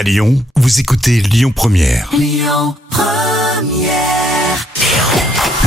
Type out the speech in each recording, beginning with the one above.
À Lyon, vous écoutez Lyon Première.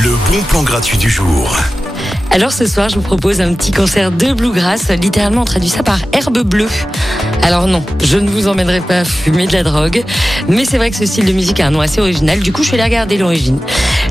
Le bon plan gratuit du jour. Alors ce soir, je vous propose un petit concert de bluegrass. Littéralement, on traduit ça par herbe bleue. Alors non, je ne vous emmènerai pas fumer de la drogue, mais c'est vrai que ce style de musique a un nom assez original. Du coup, je suis allée regarder l'origine.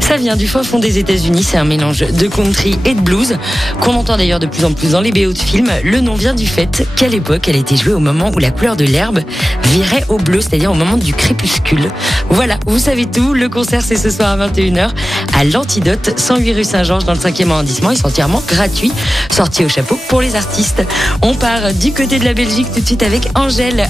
Ça vient du fin fond des États-Unis. C'est un mélange de country et de blues qu'on entend d'ailleurs de plus en plus dans les BO de films. Le nom vient du fait qu'à l'époque, elle était jouée au moment où la couleur de l'herbe virait au bleu, c'est-à-dire au moment du crépuscule. Voilà, vous savez tout. Le concert, c'est ce soir à 21h à l'Antidote, 108 rue Saint-Georges dans le 5e arrondissement. Ils sont entièrement gratuits, sortis au chapeau pour les artistes. On part du côté de la Belgique tout de suite avec Angèle,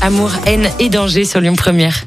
Amour, haine et danger sur Lyon Première.